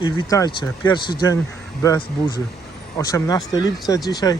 I witajcie, pierwszy dzień bez burzy. 18 lipca dzisiaj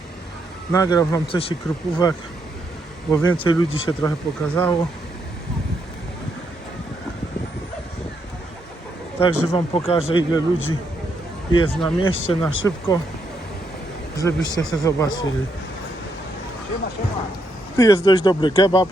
nagram wam coś i krupówek, bo więcej ludzi się trochę pokazało. Także wam pokażę ile ludzi jest na mieście na szybko, żebyście się zobaczyli. Tu jest dość dobry kebab.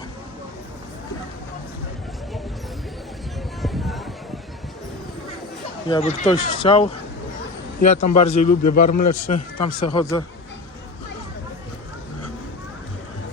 Jakby ktoś chciał. Ja tam bardziej lubię bar mleczny, tam se chodzę.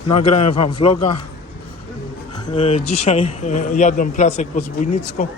Nagrałem wam vloga. E, Dzisiaj e, jadę placek po Zbójnicku.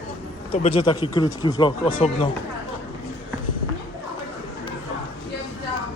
To będzie taki krótki vlog osobno.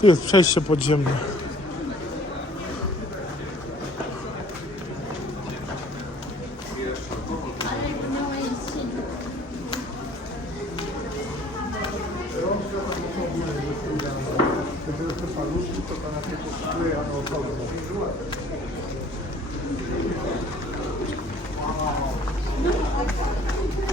Tu jest przejście podziemne.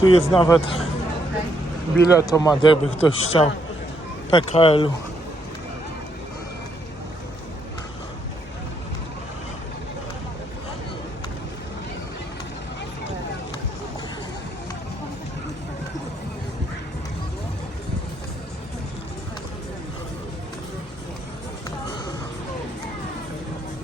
Tu jest nawet biletomat, jakby ktoś chciał PKL-u.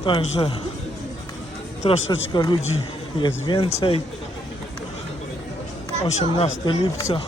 Także troszeczkę ludzi jest więcej. 18 lipca,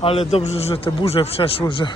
ale dobrze, że te burze przeszły, że,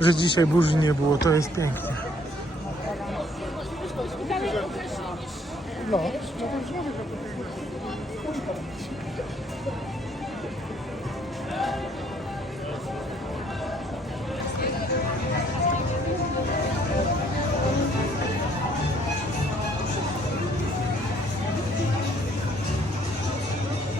że dzisiaj burzy nie było, to jest pięknie.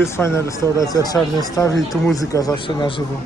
Tu jest fajna restauracja Czarny Stawi i tu muzyka zawsze na żywo.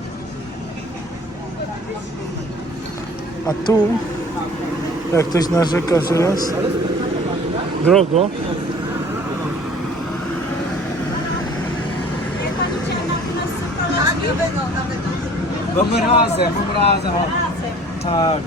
A tu, jak ktoś narzeka, że jest drogo, Bo my razem, my razem. tak, tak.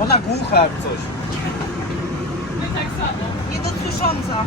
Ona głucha jak coś. Niedosłysząca.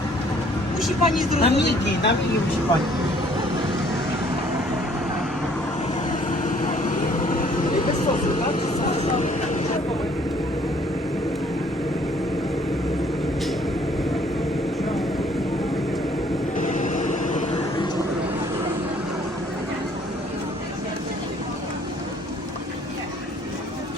Musi pani Na zrozumieć. migi, na migi musi pani.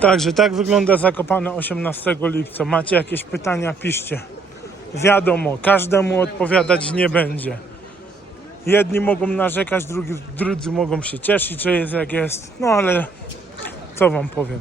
Także tak wygląda Zakopane 18 lipca. Macie jakieś pytania, piszcie. Wiadomo, każdemu odpowiadać nie będzie. Jedni mogą narzekać, drugi, drudzy mogą się cieszyć, że jest jak jest. No ale co wam powiem.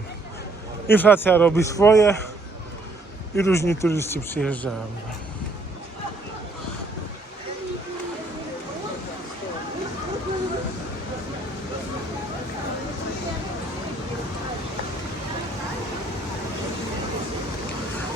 Inflacja robi swoje i różni turyści przyjeżdżają.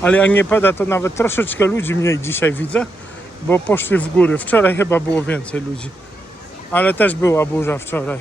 Ale jak nie pada, to nawet troszeczkę ludzi mniej dzisiaj widzę, bo poszli w góry. Wczoraj chyba było więcej ludzi, ale też była burza wczoraj.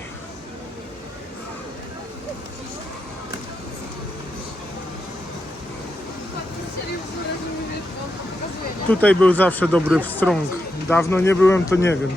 Tutaj był zawsze dobry wstrąg. Dawno nie byłem, to nie wiem,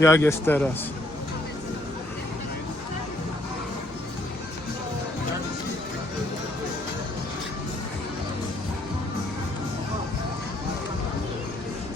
jak jest teraz.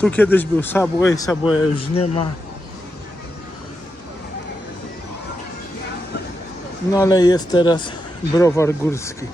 Tu kiedyś był Subway, Subway już nie ma. No ale jest teraz browar górski.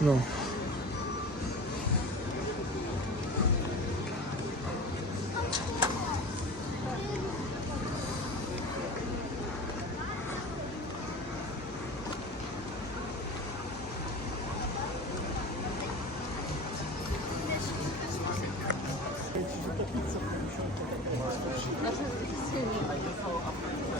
No.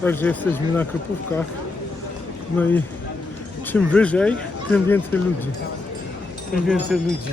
Także jesteśmy na Kopówkach. No i czym wyżej, tym więcej ludzi. Tym więcej ludzi.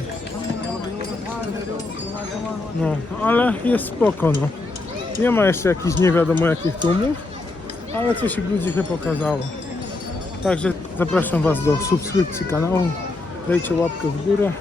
No, ale jest spoko, no. Nie ma jeszcze jakichś nie wiadomo jakich tłumów, ale coś ludzi się pokazało. Także zapraszam Was do subskrypcji kanału. Dajcie łapkę w górę.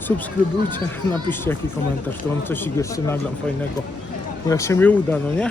Subskrybujcie, napiszcie jaki komentarz, to wam coś jeszcze nagram fajnego. Jak się mi uda, no nie?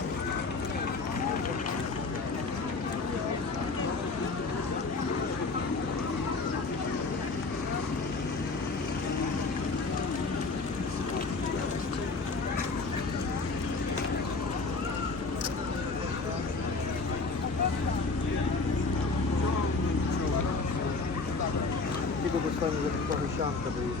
Dostałem, żeby trochę siankę wyjść.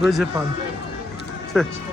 Będzie pan. Cześć.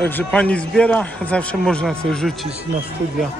Także pani zbiera, zawsze można coś rzucić na studia.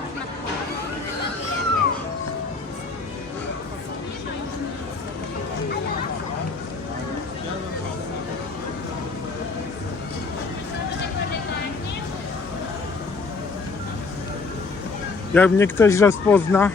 Jak mnie ktoś rozpozna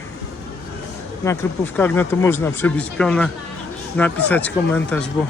na krupówkach, no to można przybić pionę, napisać komentarz, bo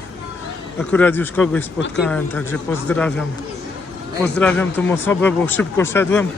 akurat już kogoś spotkałem, także pozdrawiam. Pozdrawiam tą osobę, bo szybko szedłem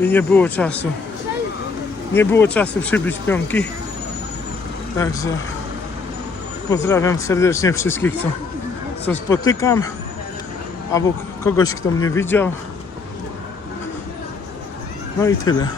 i nie było czasu. Nie było czasu przybić pionki. Także pozdrawiam serdecznie wszystkich, co, co spotykam, albo kogoś, kto mnie widział. No i tyle.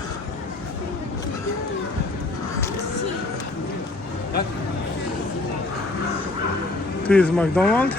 Tu jest McDonald's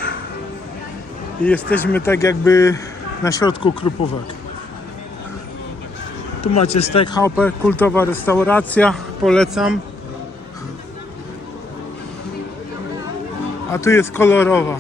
i jesteśmy tak jakby na środku Krupówek. Tu macie Steakhouse, kultowa restauracja, polecam. A tu jest kolorowa.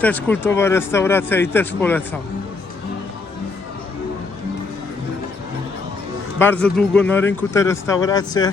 Też kultowa restauracja i też polecam. Bardzo długo na rynku te restauracje.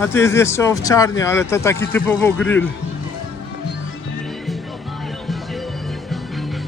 A tu jest jeszcze owczarnia, ale to taki typowo grill.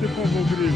typowo grill.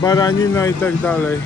Baranina i tak dalej.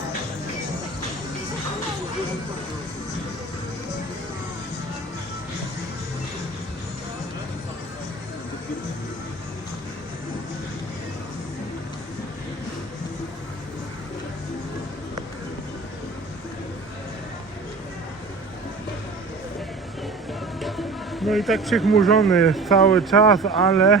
No i tak przychmurzony jest cały czas, ale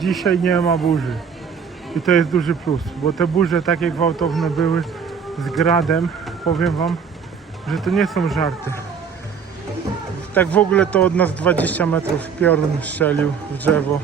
dzisiaj nie ma burzy. I to jest duży plus, bo te burze takie gwałtowne były z gradem, powiem wam, że to nie są żarty. Tak w ogóle to od nas 20 metrów piorun strzelił w drzewo.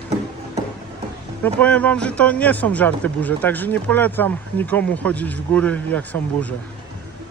No powiem wam, że to nie są żarty burze, także nie polecam nikomu chodzić w góry jak są burze.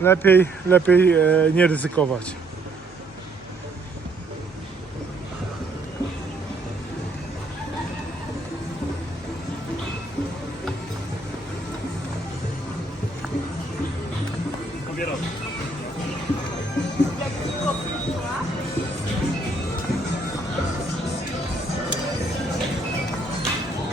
Lepiej, lepiej e, nie ryzykować.